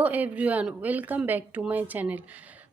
Hello everyone welcome back to my channel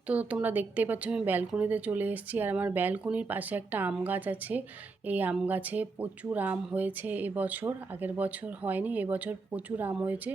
তো তোমরা দেখতেই পাচ্ছ আমি ব্যালকনিতে চলে এসেছি আর আমার ব্যালকনির পাশে একটা আম গাছ আছে। এই আম গাছে প্রচুর আম হয়েছে এবছর, আগের বছর হয়নি, এবছর প্রচুর আম হয়েছে।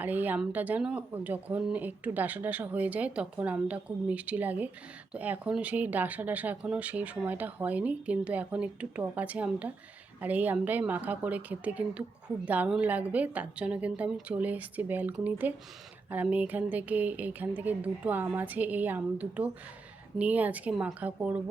আর এই আমটা যেন যখন একটু ডাসা ডাসা হয়ে যায় তখন আমটা খুব মিষ্টি লাগে। তো এখন সেই ডাসা ডাসা এখনও সেই সময়টা হয়নি, কিন্তু এখন একটু টক আছে আমটা। আর এই আমটাই মাখা করে খেতে কিন্তু খুব দারুণ লাগবে। তার জন্য কিন্তু আমি চলে এসেছি ব্যালকনিতে। আর আমি এখান থেকে এইখান থেকে দুটো আম আছে, এই আম দুটো নিয়ে আজকে মাখা করব।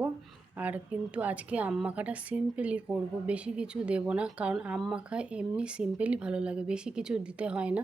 আর কিন্তু আজকে আম মাখাটা সিম্পলি করব, বেশি কিছু দেব না, কারণ আম মাখা এমনি সিম্পলি ভালো লাগে, বেশি কিছু দিতে হয় না।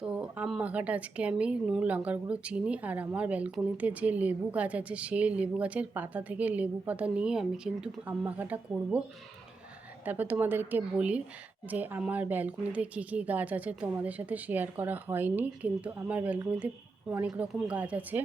তো আম মাখাটা আজকে আমি নুন, লঙ্কার গুঁড়ো, চিনি আর আমার ব্যালকনিতে যে লেবু গাছ আছে, সেই লেবু গাছের পাতা থেকে লেবু পাতা নিয়ে আমি কিন্তু আম মাখাটা করব। তারপর তোমাদেরকে বলি যে আমার ব্যালকনিতে কী কী গাছ আছে তোমাদের সাথে শেয়ার করা হয়নি, কিন্তু আমার ব্যালকনিতে অনেক রকম গাছ আছে।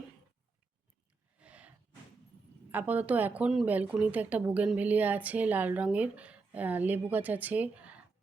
আপাতত এখন ব্যালকনিতে একটা বুগেনভেলিয়া আছে লাল রঙের লেবু গাছ আছে,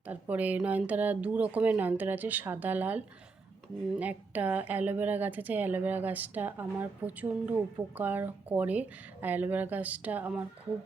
তারপরে নয়নতারা, দু রকমের নয়নতারা আছে, সাদা, লাল একটা অ্যালোভেরা গাছ আছে, অ্যালোভেরা গাছটা আমার প্রচণ্ড উপকার করে। আর অ্যালোভেরা গাছটা আমার খুব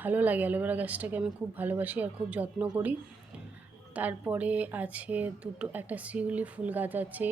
ভালো লাগে অ্যালোভেরা গাছটাকে আমি খুব ভালোবাসি আর খুব যত্ন করি। তারপরে আছে দুটো, একটা শিউলি ফুল গাছ আছে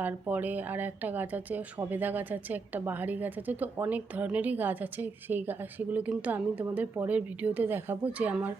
তারপরে আর একটা গাছ আছে, সবেদা গাছ আছে, একটা বাহারি গাছ আছে, তো অনেক ধরনেরই গাছ আছে। সেই গাছ সেগুলো কিন্তু আমি তোমাদের পরের ভিডিওতে দেখাবো যে আমার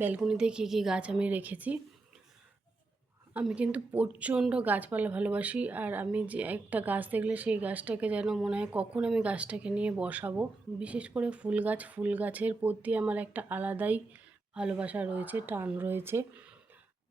ব্যালকনিতে কী কী গাছ আমি রেখেছি। আমি কিন্তু প্রচণ্ড গাছপালা ভালোবাসি আর আমি যে একটা গাছ দেখলে সেই গাছটাকে যেন মনে হয় কখন আমি গাছটাকে নিয়ে বসাবো। বিশেষ করে ফুল গাছ, ফুল গাছের প্রতি আমার একটা আলাদাই ভালোবাসা রয়েছে, টান রয়েছে।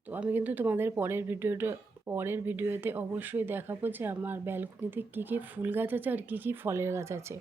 তো আমি কিন্তু তোমাদের পরের ভিডিওটা, পরের ভিডিওতে অবশ্যই দেখাবো যে আমার ব্যালকনিতে কী কী ফুল গাছ আছে আর কী কী ফলের গাছ আছে।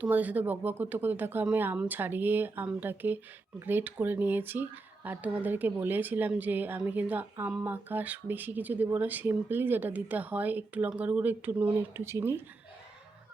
তোমাদের সাথে বকবক করতে করতে দেখো আমি আম ছাড়িয়ে আমটাকে গ্রেট করে নিয়েছি। আর তোমাদেরকে বলেছিলাম যে আমি কিন্তু আম মাখা বেশি কিছু দেবো না, সিম্পলি যেটা দিতে হয়, একটু লঙ্কার গুঁড়ো, একটু নুন, একটু চিনি।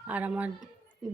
আর আমার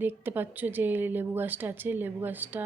দেখতে পাচ্ছ যে লেবু গাছটা আছে, লেবু গাছটা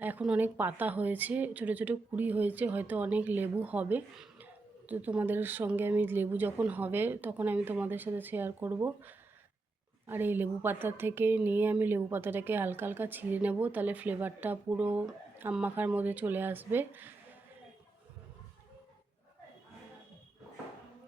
এখন অনেক পাতা হয়েছে, ছোট ছোট কুড়ি হয়েছে, হয়তো অনেক লেবু হবে। তো তোমাদের সঙ্গে আমি লেবু যখন হবে, তখন আমি তোমাদের সাথে শেয়ার করব। আর এই লেবু পাতা থেকে নিয়ে আমি লেবু পাতাটাকে হালকা হালকা ছিঁড়ে নেব, তাহলে ফ্লেভারটা পুরো মাখার মধ্যে চলে আসবে।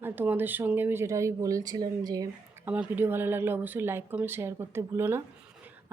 আর তোমাদের সঙ্গে আমি যেটাই বলছিলাম যে, আমার ভিডিও ভালো লাগলে অবশ্যই লাইক, কমেন্ট, শেয়ার করতে ভুলো না।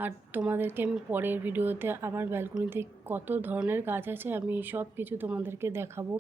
আর তোমাদেরকে আমি পরের ভিডিওতে আমার ব্যালকনিতে কত ধরনের গাছ আছে আমি সব কিছু তোমাদেরকে দেখাবো।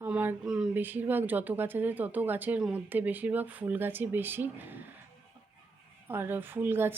আমার বেশিরভাগ যত গাছ আছে তত গাছের মধ্যে বেশিরভাগ ফুল গাছই বেশি। আর ফুল গাছ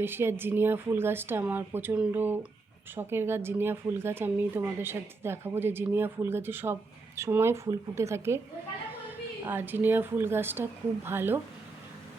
বেশি আর জিনিয়া ফুল গাছটা আমার প্রচণ্ড শখের গাছ। জিনিয়া ফুল গাছ আমি তোমাদের সাথে দেখাবো যে জিনিয়া ফুল গাছে সব সময় ফুল ফুটে থাকে। আর জিনিয়া ফুল গাছটা খুব ভালো।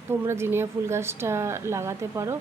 তোমরা জিনিয়া ফুল গাছটা লাগাতে পারো।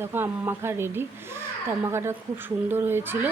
দেখো, আম মাখা রেডি আম খুব সুন্দর হয়েছিল।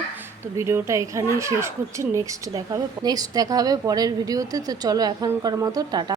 তো ভিডিওটা এখানেই শেষ করছি। নেক্সট দেখাবে। নেক্সট দেখা হবে পরের ভিডিওতে। তো চলো এখনকার মতো, টাটা।